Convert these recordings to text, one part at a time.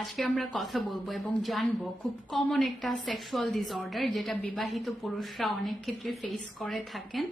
আজকে আমরা কথা বলব এবং জানব খুব কমন একটা সেক্সুয়াল ডিসঅর্ডার যেটা বিবাহিত পুরুষরা অনেক ক্ষেত্রে ফেস করে থাকেন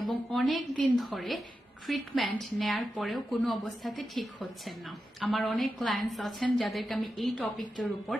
এবং অনেক দিন ধরে ট্রিটমেন্ট নেয়ার পরেও কোনো অবস্থাতে ঠিক হচ্ছেন না। আমার অনেক ক্লায়েন্টস আছেন যাদেরকে আমি এই টপিকটার উপর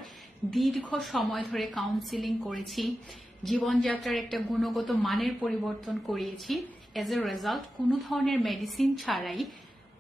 দীর্ঘ সময় ধরে কাউন্সিলিং করেছি, জীবনযাত্রার একটা গুণগত মানের পরিবর্তন করিয়েছি। এজ এ রেজাল্ট কোনো ধরনের মেডিসিন ছাড়াই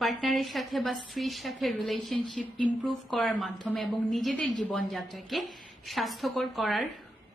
পার্টনারের সাথে বা স্ত্রীর সাথে রিলেশনশিপ ইমপ্রুভ করার মাধ্যমে এবং নিজেদের জীবনযাত্রাকে স্বাস্থ্যকর করার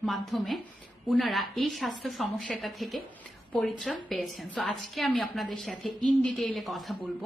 মাধ্যমে উনারা এই স্বাস্থ্য সমস্যাটা থেকে পরিত্রাণ পেয়েছেন। তো আজকে আমি আপনাদের সাথে ইন ডিটেইলে কথা বলব।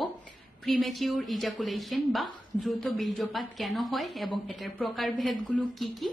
প্রিমেচিউর ইজাকুলেশন বা দ্রুত বীর্যপাত কেন হয় এবং এটার প্রকারভেদগুলো কি কি?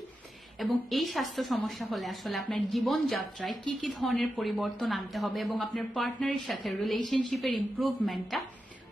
এবং এই স্বাস্থ্য সমস্যা হলে আসলে আপনার জীবনযাত্রায় কি কি ধরনের পরিবর্তন আনতে হবে এবং আপনার পার্টনারের সাথে রিলেশনশিপের ইমপ্রুভমেন্টটা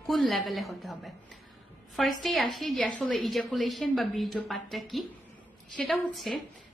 কোন লেভেলে হতে হবে? ফার্স্টেই আসি যে আসলে ইজাকুলেশন বা বীর্যপাতটা কি? সেটা হচ্ছে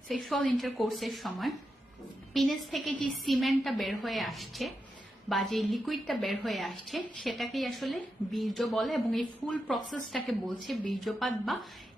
সেক্সুয়াল ইন্টারকোর্সের সময় পিনেস থেকে যে সিমেন্টটা বের হয়ে আসছে বা যে লিকুইডটা বের হয়ে আসছে, সেটাকেই আসলে বীর্য বলে এবং এই ফুল প্রসেসটাকে বলছে বীর্যপাত বা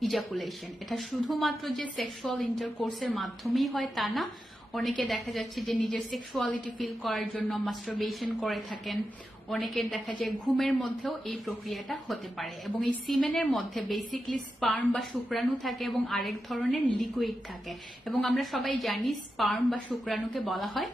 ইজাকুলেশন এটা শুধুমাত্র যে সেক্সুয়াল ইন্টারকোর্সের মাধ্যমেই হয় তা না, অনেকে দেখা যাচ্ছে যে নিজের সেক্সুয়ালিটি ফিল করার জন্য মাস্টারবেশন করে থাকেন অনেকের দেখা যায় ঘুমের মধ্যেও এই প্রক্রিয়াটা হতে পারে এবং এই সিমেনের মধ্যে বেসিকলি স্পার্ম বা শুক্রাণু থাকে এবং আরেক ধরনের লিকুইড থাকে। এবং আমরা সবাই জানি স্পার্ম বা শুক্রাণুকে বলা হয়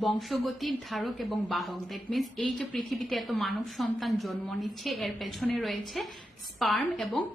বংশগতির ধারক এবং বাহক। দ্যাট মিনস এই যে পৃথিবীতে এত মানব সন্তান জন্ম নিচ্ছে, এর পেছনে রয়েছে স্পার্ম এবং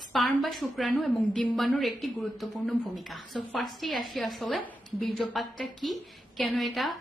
স্পার্ম বা শুক্রাণু এবং ডিম্বাণুর একটি গুরুত্বপূর্ণ ভূমিকা। সো ফার্স্টেই আসি আসলে বীর্যপাতটা কি? কেন এটা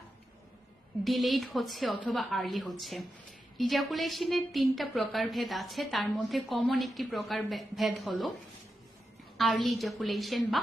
ডিলেইড হচ্ছে অথবা আর্লি হচ্ছে। ইজাকুলেশনের তিনটা প্রকারভেদ আছে, তার মধ্যে কমন একটি প্রকার ভেদ হলো আর্লি ইজাকুলেশন বা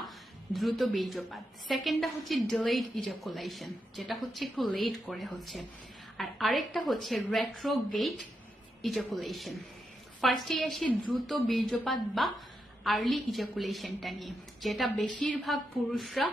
দ্রুত বীর্যপাত। সেকেন্ডটা হচ্ছে ডিলেইড ইজাকুলেশন যেটা হচ্ছে একটু লেট করে হচ্ছে। আর আরেকটা হচ্ছে রেট্রোগেট ইজাকুলেশন ফার্স্টে আসি দ্রুত বীর্যপাত বা আর্লি ইজাকুলেশনটা নিয়ে, যেটা বেশিরভাগ পুরুষরা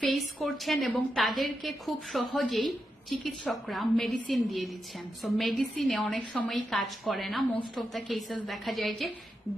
ফেস করছেন এবং তাদেরকে খুব সহজেই চিকিৎসকরা মেডিসিন দিয়ে দিচ্ছেন। সো মেডিসিনে অনেক সময় কাজ করে না। মোস্ট অফ দ্য কেসেস দেখা যায় যে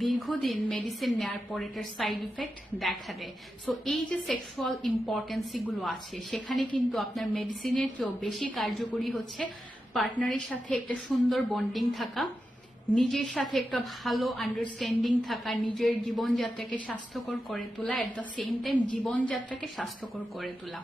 দীর্ঘদিন মেডিসিন নেওয়ার পর এটার সাইড ইফেক্ট দেখা দেয়। সো এই যে সেক্সুয়াল ইম্পর্টেন্সি গুলো আছে, সেখানে কিন্তু আপনার মেডিসিনের চেয়েও বেশি কার্যকরী হচ্ছে পার্টনারের সাথে একটা সুন্দর বন্ডিং থাকা। নিজের সাথে একটা ভালো আন্ডারস্ট্যান্ডিং থাকা, নিজের জীবনযাত্রাকে স্বাস্থ্যকর করে তোলা এট দ্য সেম টাইম জীবনযাত্রাকে স্বাস্থ্যকর করে তোলা।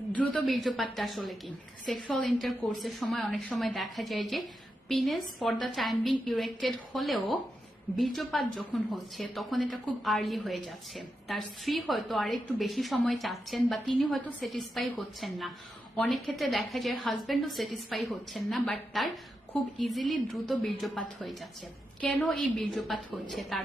দ্রুত বীর্যপাতটা আসলে কি? সেক্সুয়াল ইন্টার কোর্সের সময় অনেক সময় দেখা যায় যে penis for the time being erected হলেও বীর্যপাত যখন হচ্ছে, তখন এটা খুব আর্লি হয়ে যাচ্ছে। তার স্ত্রী হয়তো আর একটু বেশি সময় চাচ্ছেন বা তিনি হয়তো স্যাটিসফাই হচ্ছেন না। অনেক ক্ষেত্রে দেখা যায় হাজব্যান্ডও স্যাটিসফাই হচ্ছেন না বাট তার খুব ইজিলি দ্রুত বীর্যপাত হয়ে যাচ্ছে। কেন এই বীর্যপাত হচ্ছে? তার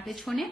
পেছনে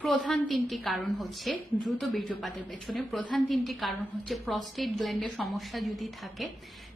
প্রধান তিনটি কারণ হচ্ছে দ্রুত বীর্যপাতের পেছনে। প্রধান তিনটি কারণ হচ্ছে প্রস্টেট গ্ল্যান্ডের সমস্যা যদি থাকে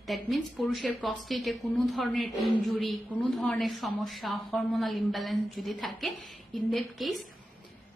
দ্যাট মিনস পুরুষের প্রস্টেটে কোনো ধরনের ইঞ্জুরি কোনো ধরনের সমস্যা হরমোনাল ইমব্যালেন্স যদি থাকে ইন দ্যাট কেস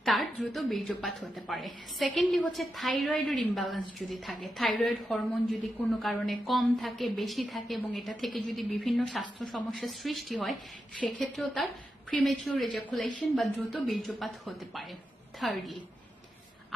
তার দ্রুত বীর্যপাত হতে পারে। সেকেন্ডলি হচ্ছে থাইরয়েডের ইমব্যালেন্স যদি থাকে থাইরয়েড হরমোন যদি কোনো কারণে কম থাকে, বেশি থাকে এবং এটা থেকে যদি বিভিন্ন স্বাস্থ্য সমস্যার সৃষ্টি হয়, সেক্ষেত্রেও তার প্রিমেচিউর এজাকুলেশন বা দ্রুত বীর্যপাত হতে পারে। থার্ডলি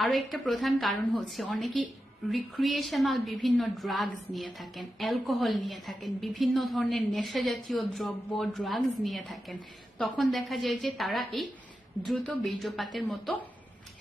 আরও একটা প্রধান কারণ হচ্ছে অনেকেই রিক্রিয়েশনাল বিভিন্ন ড্রাগস নিয়ে থাকেন অ্যালকোহল নিয়ে থাকেন, বিভিন্ন ধরনের নেশা জাতীয় দ্রব্য ড্রাগস নিয়ে থাকেন। তখন দেখা যায় যে তারা এই দ্রুত বীর্যপাতের মতো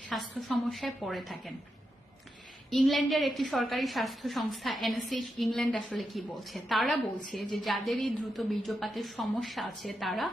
স্বাস্থ্য সমস্যায় পড়ে থাকেন। ইংল্যান্ডের একটি সরকারি স্বাস্থ্য সংস্থা, এনএসএইচ ইংল্যান্ড আসলে কি বলছে? তারা বলছে যে যাদেরই দ্রুত বীর্যপাতের সমস্যা আছে, তারা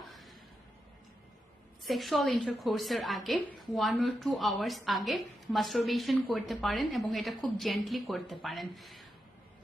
সেক্সুয়াল ইন্টারকোর্সের আগে ওয়ান ওর টু আওয়ার্স আগে মাস্টারবেশন করতে পারেন এবং এটা খুব জেন্টলি করতে পারেন।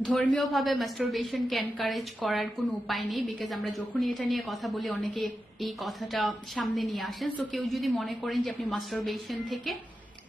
ধর্মীয়ভাবে মাস্টারবেশনকে এনকারেজ করার কোনো উপায় নেই বিকজ আমরা যখনই এটা নিয়ে কথা বলি, অনেকে এই কথাটা সামনে নিয়ে আসেন। তো কেউ যদি মনে করেন যে আপনি মাস্টারবেশন থেকে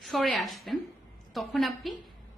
সরে আসবেন, তখন আপনি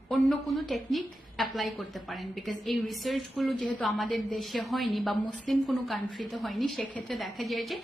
অন্য কোনো টেকনিক অ্যাপ্লাই করতে পারেন। বিকজ এই রিসার্চগুলো যেহেতু আমাদের দেশে হয়নি বা মুসলিম কোনো কান্ট্রিতে হয়নি, সেক্ষেত্রে দেখা যায় যে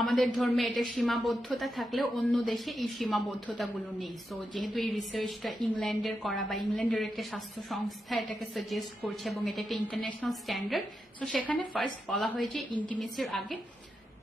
আমাদের ধর্মে এটা সীমাবদ্ধতা থাকলে অন্য দেশে এই সীমাবদ্ধতাগুলো নেই। সো যেহেতু এই রিসার্চটা ইংল্যান্ডের করা বা ইংল্যান্ডের একটা স্বাস্থ্য সংস্থা এটাকে সাজেস্ট করছে এবং এটা একটা ইন্টারন্যাশনাল স্ট্যান্ডার্ড সো সেখানে ফার্স্ট বলা হয়েছে ইন্টিমেসির আগে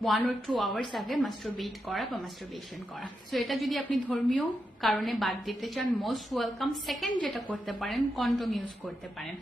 ওয়ান ওর টু আওয়ার্স আগে মাস্টারবেট করা বা মাস্টারবেশন করা। সো এটা যদি আপনি ধর্মীয় কারণে বাদ দিতে চান মোস্ট ওয়েলকাম সেকেন্ড যেটা করতে পারেন কন্ডম ইউজ করতে পারেন।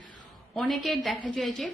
অনেকের দেখা যায় যে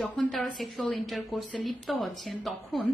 যখন তারা সেক্সুয়াল ইন্টারকোর্সে লিপ্ত হচ্ছেন, তখন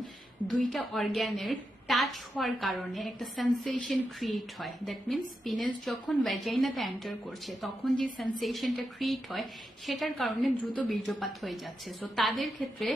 দুইটা অর্গ্যানের টাচ হওয়ার কারণে একটা সেন্সেশন ক্রিয়েট হয়। দ্যাট মিনস পিনেস যখন ভ্যাজাইনাতে এন্টার করছে, তখন যে সেন্সেশনটা ক্রিয়েট হয়, সেটার কারণে দ্রুত বীর্যপাত হয়ে যাচ্ছে। সো তাদের ক্ষেত্রে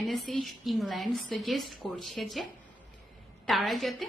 এনএসএইচ ইংল্যান্ড সাজেস্ট করছে যে তারা যাতে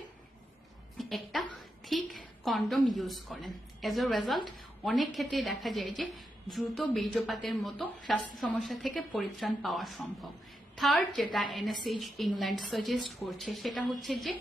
একটা ঠিক কন্ডম ইউজ করেন। এজ আ রেজাল্ট অনেক ক্ষেত্রে দেখা যায় যে দ্রুত বীর্যপাতের মতো স্বাস্থ্য সমস্যা থেকে পরিত্রাণ পাওয়া সম্ভব। থার্ড যেটা এনএসএইচ ইংল্যান্ড সাজেস্ট করছে, সেটা হচ্ছে যে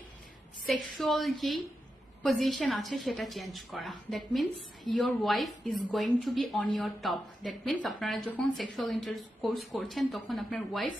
সেক্সুয়াল যে পজিশন আছে, সেটা চেঞ্জ করা। That means your wife is going to be on your top that means আপনারা যখন সেক্সুয়াল ইন্টারকোর্স করছেন, তখন আপনার wife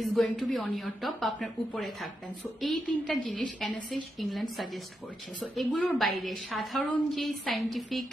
is going to be on your top আপনার উপরে থাকবেন। সো এই তিনটা জিনিস এনএসএইচ ইংল্যান্ড সাজেস্ট করছে। সো এগুলোর বাইরে সাধারণ যে সাইন্টিফিক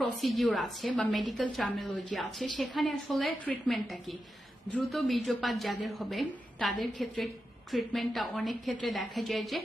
প্রসিডিউর আছে বা মেডিকেল টার্মিনোলজি আছে, সেখানে আসলে ট্রিটমেন্টটা কি? দ্রুত বীর্যপাত যাদের হবে, তাদের ক্ষেত্রে ট্রিটমেন্টটা অনেক ক্ষেত্রে দেখা যায় যে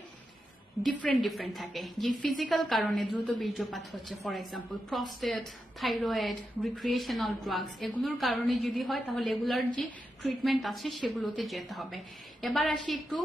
ডিফারেন্ট ডিফারেন্ট থাকে। যে ফিজিক্যাল কারণে দ্রুত বীর্যপাত হচ্ছে for example prostate thyroid recreational drugs এগুলোর কারণে যদি হয়, তাহলে এগুলার যে ট্রিটমেন্ট আছে, সেগুলোতে যেতে হবে। এবার আসি একটু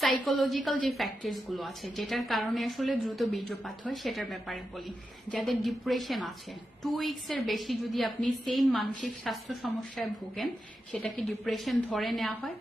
সাইকোলজিক্যাল যে ফ্যাক্টরসগুলো আছে, যেটার কারণে আসলে দ্রুত বীর্যপাত হয়, সেটার ব্যাপারে বলি। যাদের ডিপ্রেশন আছে টু উইকস এর বেশি যদি আপনি সেম মানসিক স্বাস্থ্য সমস্যায় ভোগেন, সেটাকে ডিপ্রেশন ধরে নেওয়া হয়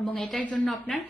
এবং এটার জন্য আপনার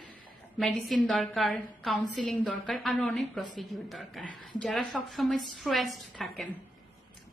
মেডিসিন দরকার কাউন্সিলিং দরকার, আরও অনেক প্রসিডিউর দরকার। যারা সবসময় স্ট্রেসড থাকেন,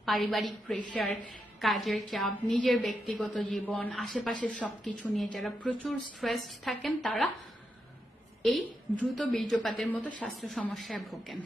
পারিবারিক প্রেশার কাজের চাপ, নিজের ব্যক্তিগত জীবন, আশেপাশের সবকিছু নিয়ে যারা প্রচুর স্ট্রেসড থাকেন, তারা এই দ্রুত বীর্যপাতের মতো স্বাস্থ্য সমস্যায় ভোগেন।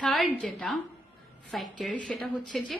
থার্ড যেটা ফ্যাক্টর সেটা হচ্ছে যে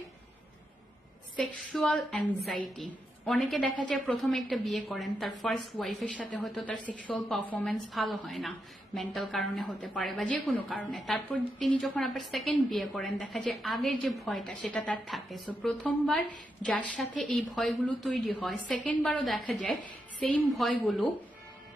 সেক্সুয়াল অ্যাংজাইটি অনেকে দেখা যায় প্রথমে একটা বিয়ে করেন, তার ফার্স্ট ওয়াইফের সাথে হয়তো তার সেক্সুয়াল পারফরমেন্স ভালো হয় না মেন্টাল কারণে হতে পারে বা যে কোনো কারণে। তারপর তিনি যখন আবার সেকেন্ড বিয়ে করেন, দেখা যায় আগের যে ভয়টা, সেটা তার থাকে। সো প্রথমবার যার সাথে এই ভয়গুলো তৈরি হয় সেকেন্ডবারও দেখা যায় সেম ভয়গুলো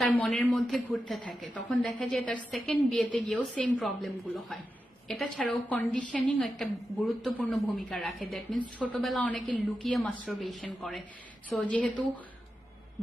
তার মনের মধ্যে ঘুরতে থাকে। তখন দেখা যায় তার সেকেন্ড বিয়েতে গিয়েও সেম প্রবলেমগুলো হয়। এটা ছাড়াও কন্ডিশনিং একটা গুরুত্বপূর্ণ ভূমিকা রাখে। দ্যাট মিনস ছোটবেলা অনেকে লুকিয়ে মাস্টারবেশন করে। সো যেহেতু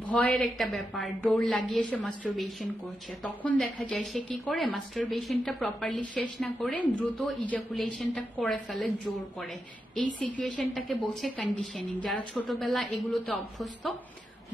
ভয়ের একটা ব্যাপার ডোর লাগিয়ে সে মাস্টারবেশন করছে, তখন দেখা যায় সে কি করে? মাস্টারবেশনটা প্রপারলি শেষ না করে দ্রুত ইজাকুলেশনটা করে ফেলে, জোর করে। এই সিচুয়েশনটাকে বলছে কন্ডিশনিং যারা ছোটবেলা এগুলোতে অভ্যস্ত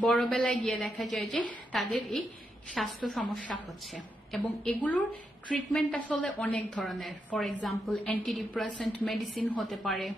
বড়বেলায় গিয়ে দেখা যায় যে তাদের এই স্বাস্থ্য সমস্যা হচ্ছে। এবং এগুলোর ট্রিটমেন্ট আসলে অনেক ধরনের। ফর এক্সাম্পল অ্যান্টিডিপ্রেসেন্ট মেডিসিন হতে পারে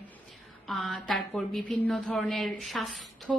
তারপর বিভিন্ন ধরনের স্বাস্থ্য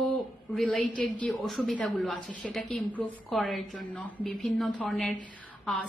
রিলেটেড যে অসুবিধাগুলো আছে, সেটাকে ইমপ্রুভ করার জন্য বিভিন্ন ধরনের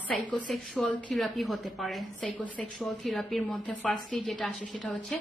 সাইকোসেক্সুয়াল থেরাপি হতে পারে। সাইকোসেক্সুয়াল থেরাপির মধ্যে ফার্স্টলি যেটা আসে সেটা হচ্ছে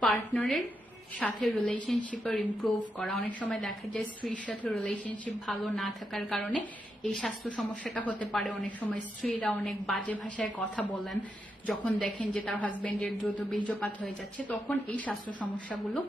পার্টনারের সাথে রিলেশনশিপ ইমপ্রুভ করা। অনেক সময় দেখা যায় স্ত্রীর সাথে রিলেশনশিপ ভালো না থাকার কারণে এই স্বাস্থ্য সমস্যাটা হতে পারে। অনেক সময় স্ত্রীরা অনেক বাজে ভাষায় কথা বলেন। যখন দেখেন যে তার হাজবেন্ডের দ্রুত বীর্যপাত হয়ে যাচ্ছে, তখন এই স্বাস্থ্য সমস্যাগুলো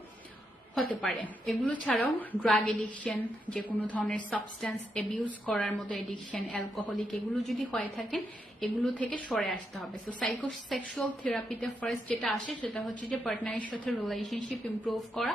হতে পারে। এগুলো ছাড়াও ড্রাগ এডিকশন যে কোনো ধরনের সাবস্টেন্স অ্যাবিউজ করার মতো এডিকশন অ্যালকোহলিক এগুলো যদি হয়ে থাকেন এগুলো থেকে সরে আসতে হবে। তো সাইকোসেক্সুয়াল থেরাপিতে ফার্স্ট যেটা আসে সেটা হচ্ছে যে পার্টনারের সাথে রিলেশনশিপ ইমপ্রুভ করা।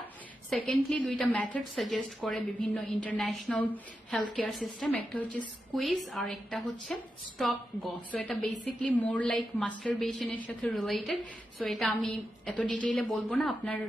সেকেন্ডলি দুইটা মেথড সাজেস্ট করে বিভিন্ন ইন্টারন্যাশনাল হেলথ কেয়ার সিস্টেম একটা হচ্ছে স্কুইজ আর একটা হচ্ছে স্টপ গো সো এটা বেসিকলি মোর লাইক মাস্টার মাস্টারবেশনের সাথে রিলেটেড সো এটা আমি এত ডিটেইলে বলব না। আপনার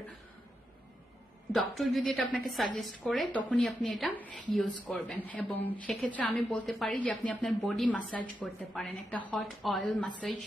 ডক্টর যদি এটা আপনাকে সাজেস্ট করে, তখনই আপনি এটা ইউজ করবেন। এবং সেক্ষেত্রে আমি বলতে পারি যে আপনি আপনার বডি মাসাজ করতে পারেন। একটা হট অয়েল মাসাজ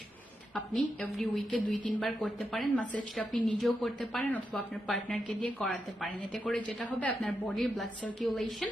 আপনি এভরি উইকে দুই, তিনবার করতে পারেন। মাসাজটা আপনি নিজেও করতে পারেন অথবা আপনার পার্টনারকে দিয়ে করাতে পারেন। এতে করে যেটা হবে, আপনার বডির ব্লাড সার্কুলেশন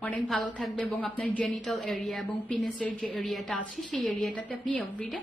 অনেক ভালো থাকবে এবং আপনার জেনিটাল এরিয়া এবং পিনেসের যে এরিয়াটা আছে, সেই এরিয়াটাতে আপনি এভরিডে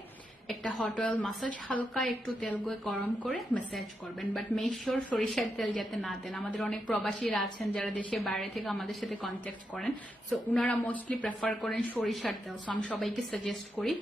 একটা হট অয়েল মাসাজ হালকা একটু তেল গয়ে গরম করে ম্যাসাজ করবেন। বাট মেক শিওর সরিষার তেল যাতে না দেন আমাদের অনেক প্রবাসীরা আছেন যারা দেশের বাইরে থেকে আমাদের সাথে কন্ট্যাক্ট করেন। সো উনারা মোস্টলি প্রেফার করেন সরিষার তেল। সো আমি সবাইকে সাজেস্ট করি,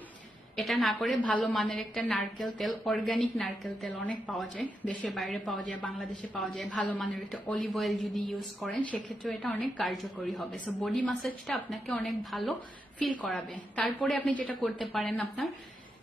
এটা না করে ভালো মানের একটা নারকেল তেল অর্গানিক নারকেল তেল অনেক পাওয়া যায়। দেশের বাইরে পাওয়া যায়, বাংলাদেশে পাওয়া যায়। ভালো মানের একটা অলিভ অয়েল যদি ইউজ করেন সেক্ষেত্রে এটা অনেক কার্যকরী হবে। সো বডি মাসাজটা আপনাকে অনেক ভালো ফিল করাবে। তারপরে আপনি যেটা করতে পারেন আপনার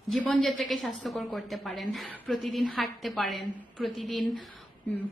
জীবনযাত্রাকে স্বাস্থ্যকর করতে পারেন, প্রতিদিন হাঁটতে পারেন, প্রতিদিন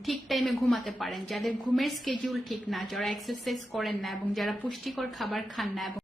ঠিক টাইমে ঘুমাতে পারেন। যাদের ঘুমের স্কেডিউল ঠিক না, যারা এক্সারসাইজ করেন না এবং যারা পুষ্টিকর খাবার খান না এবং